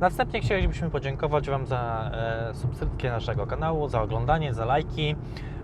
Następnie chcielibyśmy podziękować Wam za e, subskrypcję naszego kanału, za oglądanie, za lajki.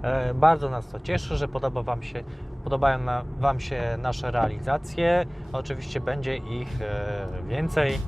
E, bardzo nas to cieszy, że podoba wam się, podobają na, Wam się nasze realizacje. Oczywiście będzie ich e, więcej.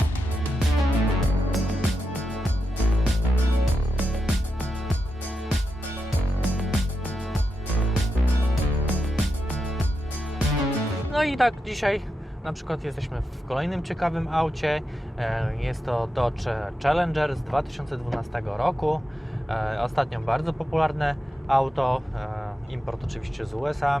No i tak dzisiaj na przykład jesteśmy w kolejnym ciekawym aucie. E, Jest to Dodge Challenger z 2012 roku. E, Ostatnio bardzo popularne auto, e, import oczywiście z USA.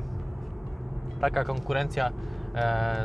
Taka konkurencja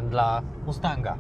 dla Mustanga.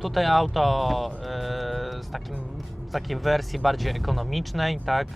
Tutaj auto z, takim, takiej wersji bardziej ekonomicznej, tak,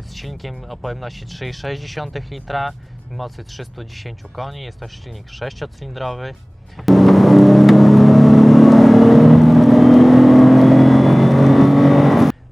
z silnikiem o pojemności 3,6 litra, mocy 310 koni. Jest to silnik 6-cylindrowy.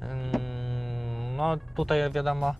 Mm, No tutaj wiadomo, e,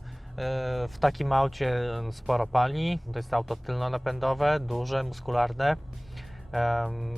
w takim aucie sporo pali. To jest auto tylnonapędowe, duże, muskularne.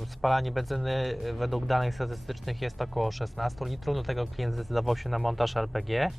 Spalanie benzyny według danych statystycznych jest około 16 litrów, do tego klient zdecydował się na montaż LPG.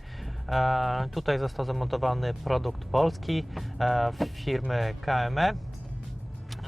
E, Tutaj został zamontowany produkt polski e, firmy KME.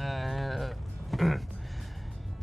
E,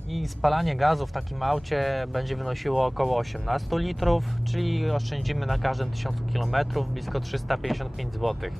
I spalanie gazu w takim aucie będzie wynosiło około 18 litrów, czyli oszczędzimy na każdym 1000 km blisko 355 zł.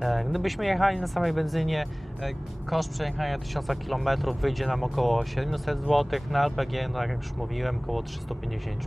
E, Gdybyśmy jechali na samej benzynie, e, koszt przejechania 1000 km wyjdzie nam około 700 zł, na LPG, no jak już mówiłem, około 350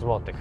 zł.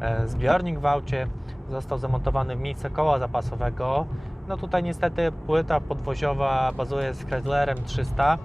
E, Zbiornik w aucie został zamontowany w miejsce koła zapasowego. No tutaj niestety płyta podwoziowa bazuje z Chryslerem 300,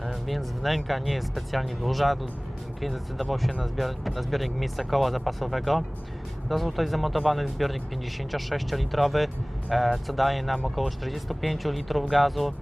e, więc wnęka nie jest specjalnie duża. Klient zdecydował się na, zbior, na zbiornik w miejsce koła zapasowego. Został tutaj zamontowany zbiornik 56-litrowy, e, co daje nam około 45 litrów gazu.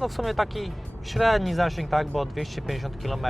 No w sumie taki średni zasięg, tak, bo 250 km.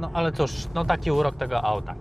No ale cóż, no taki urok tego auta.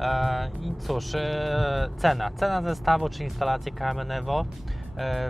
E, I cóż, e, cena. Cena zestawu czy instalacji KM Evo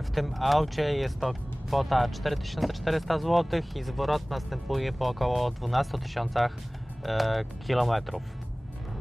w tym aucie jest to kwota 4400 zł i zwrot następuje po około 12 tysiącach e, kilometrów.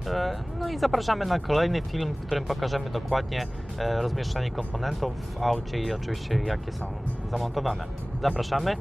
E, No i zapraszamy na kolejny film, w którym pokażemy dokładnie e, rozmieszczenie komponentów w aucie i oczywiście jakie są zamontowane. Zapraszamy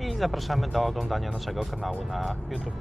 i zapraszamy do oglądania naszego kanału na YouTube.